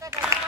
Gracias.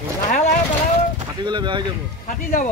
ফাটি গ'লে বেয়া হৈ যাব। ফাটি যাব।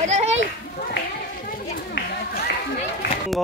আৰু সেই সংঘ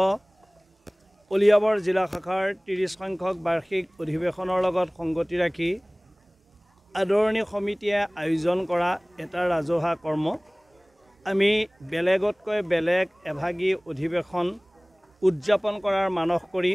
কলিয়াবৰ জিলা শাখাৰ ত্ৰিছ সংখ্যক বাৰ্ষিক অধিৱেশনৰ লগত সংগতি ৰাখি আদৰণি সমিতিয়ে আয়োজন কৰা এটা ৰাজহুৱা কৰ্ম। আমি বেলেগতকৈ বেলেগ এভাগী অধিৱেশন উদযাপন কৰাৰ মানস কৰি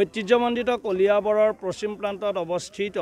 ঐতিহ্যমণ্ডিত কলিয়াবৰৰ পশ্চিম প্ৰান্তত অৱস্থিত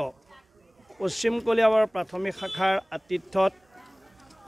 পশ্চিম কলিয়াবৰ প্ৰাথমিক শাখাৰ আতিথ্যত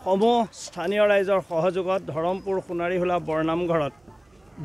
সমূহ স্থানীয় ৰাইজৰ সহযোগত ধৰমপুৰ সোণাৰীহোলা বৰনামঘৰত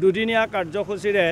দুদিনীয়া কাৰ্যসূচীৰে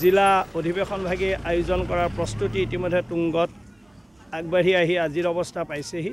জিলা অধিৱেশনভাগী আয়োজন কৰাৰ প্ৰস্তুতি ইতিমধ্যে তুংগত আগবাঢ়ি আহি আজিৰ অৱস্থা পাইছেহি।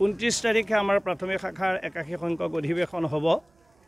ঊনত্ৰিছ তাৰিখে আমাৰ প্ৰাথমিক শাখাৰ একাশী সংখ্যক অধিৱেশন হ'ব।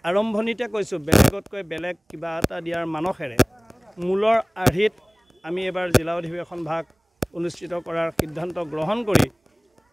আৰম্ভণিতে কৈছোঁ বেলেগতকৈ বেলেগ কিবা এটা দিয়াৰ মানসেৰে মূলৰ আৰ্হিত আমি এইবাৰ জিলা অধিৱেশন ভাগ অনুষ্ঠিত কৰাৰ সিদ্ধান্ত গ্ৰহণ কৰি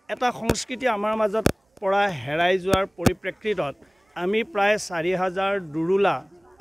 এটা সংস্কৃতি আমাৰ মাজত পৰা হেৰাই যোৱাৰ পৰিপ্ৰেক্ষিতত আমি প্ৰায় চাৰি হাজাৰ দুৰুলা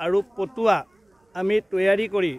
আৰু পটুৱা আমি তৈয়াৰী কৰি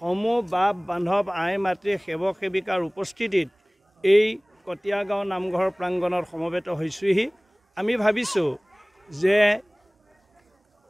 সমূহ বাপ বান্ধৱ আই মাতৃ সেৱক সেৱিকাৰ উপস্থিতিত এই কটীয়াগাঁও নামঘৰ প্ৰাংগণত সমবেত হৈছোঁহি। আমি ভাবিছোঁ যে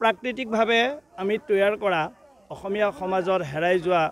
প্ৰাকৃতিকভাৱে আমি তৈয়াৰ কৰা অসমীয়া সমাজত হেৰাই যোৱা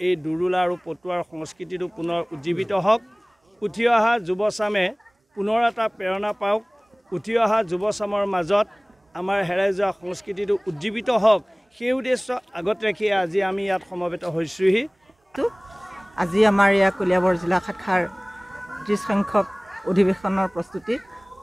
এই দুৰুলা আৰু পটুৱাৰ সংস্কৃতিটো পুনৰ উজ্জীৱিত হওক। উঠি অহা যুৱচামে পুনৰ এটা প্ৰেৰণা পাওক। উঠি অহা যুৱচামৰ মাজত আমাৰ হেৰাই যোৱা সংস্কৃতিটো উজ্জীৱিত হওক। সেই উদ্দেশ্য আগত ৰাখি আজি আমি ইয়াত সমবেত হৈছোঁহি। আজি আমাৰ ইয়াৰ কলিয়াবৰ জিলা শাখাৰ ত্ৰিছ সংখ্যক অধিৱেশনৰ প্ৰস্তুতি।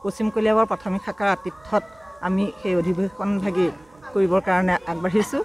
পশ্চিম কলিয়াবৰ প্ৰাথমিক শাখাৰ আতিথ্যত আমি সেই অধিৱেশনভাগী কৰিবৰ কাৰণে আগবাঢ়িছোঁ।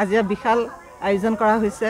আজি বিশাল আয়োজন কৰা হৈছে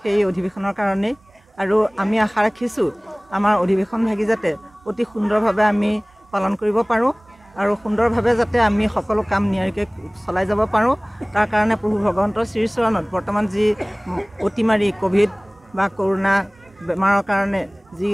সেই অধিৱেশনৰ কাৰণেই। আৰু আমি আশা ৰাখিছোঁ আমাৰ অধিৱেশনভাগী যাতে অতি সুন্দৰভাৱে আমি পালন কৰিব পাৰোঁ আৰু সুন্দৰভাৱে যাতে আমি সকলো কাম নিয়াৰিকৈ চলাই যাব পাৰোঁ। তাৰ কাৰণে প্ৰভু ভগৱন্তৰ শ্ৰীচৰণত বৰ্তমান যি অতিমাৰী ক'ভিড বা কৰোণা বেমাৰৰ কাৰণে যি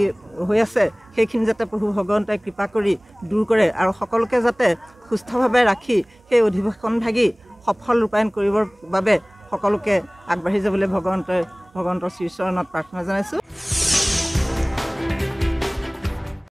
হৈ আছে সেইখিনি যাতে প্ৰভু ভগৱন্তই কৃপা কৰি দূৰ কৰে আৰু সকলোকে যাতে সুস্থভাৱে ৰাখি সেই অধিৱেশনভাগী সফল ৰূপায়ণ কৰিবৰ বাবে সকলোকে আগবাঢ়ি যাবলৈ ভগৱন্তই ভগৱন্তৰ শ্ৰীচৰণত প্ৰাৰ্থনা জনাইছোঁ।